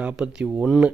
நாற்பத்தி ஒன்று.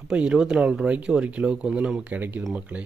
அப்போ இருபத்தி நாலு ரூபாய்க்கு ஒரு கிலோவுக்கு வந்து நமக்கு கிடைக்கிது மக்களே.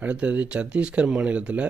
அடுத்தது சத்தீஸ்கர் மாநிலத்தில்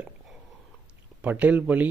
பட்டேல்பலி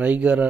ரைகர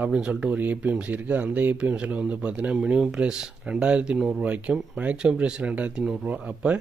அப்படின்னு சொல்லிட்டு ஒரு ஏபிஎம்சி இருக்குது அந்த ஏபிஎம்சியில் வந்து பார்த்தீங்கன்னா மினிமம் ப்ரைஸ் ரெண்டாயிரத்தி நூறுரூவாய்க்கும் மேக்ஸிமம் ப்ரைஸ் ரெண்டாயிரத்தி நூறுரூவா அப்போ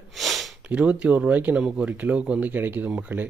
இருபத்தி ஒரு ரூபாய்க்கு நமக்கு ஒரு கிலோவுக்கு வந்து கிடைக்கிது மக்களே.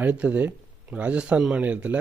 அடுத்தது ராஜஸ்தான் மாநிலத்தில்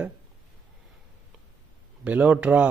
பெலோட்ரா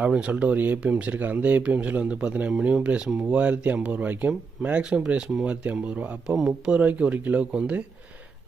அப்படின்னு சொல்லிட்டு ஒரு ஏபிஎம்சி இருக்குது அந்த ஏபிஎம்சியில் வந்து பார்த்தீங்கன்னா மினிமம் ப்ரைஸ் மூவாயிரத்தி ஐம்பது ரூபாய்க்கும் மேக்ஸிமம் ப்ரைஸ் மூவாயிரத்தி ஐம்பது ரூபா. அப்போ முப்பது ரூபாய்க்கு ஒரு கிலோவுக்கு வந்து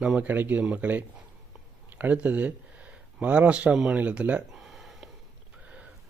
நம்ம கிடைக்கிது மக்களே. அடுத்தது மகாராஷ்டிரா மாநிலத்தில்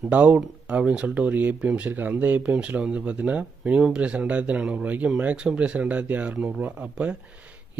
டவுட் அப்படின்னு சொல்லிட்டு ஒரு ஏபிஎம்சி இருக்குது அந்த ஏபிஎம்சியில் வந்து பார்த்திங்கன்னா மினிமம் ப்ரைஸ் ரெண்டாயிரத்தி நானூறுரூவாய்க்கு மேக்ஸிமம் ப்ரைஸ் ரெண்டாயிரத்தி அறநூறுவா அப்போ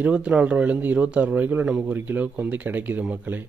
இருபத்தி நாலு ரூபாயிலேருந்து இருபத்தாறு ரூபாய்க்குள்ளே நமக்கு ஒரு கிலோவுக்கு வந்து கிடைக்கிது மக்களே.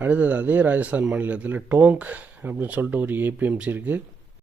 அடுத்தது அதே ராஜஸ்தான் மாநிலத்தில் டோங்க் அப்படின்னு சொல்லிட்டு ஒரு ஏபிஎம்சி இருக்குது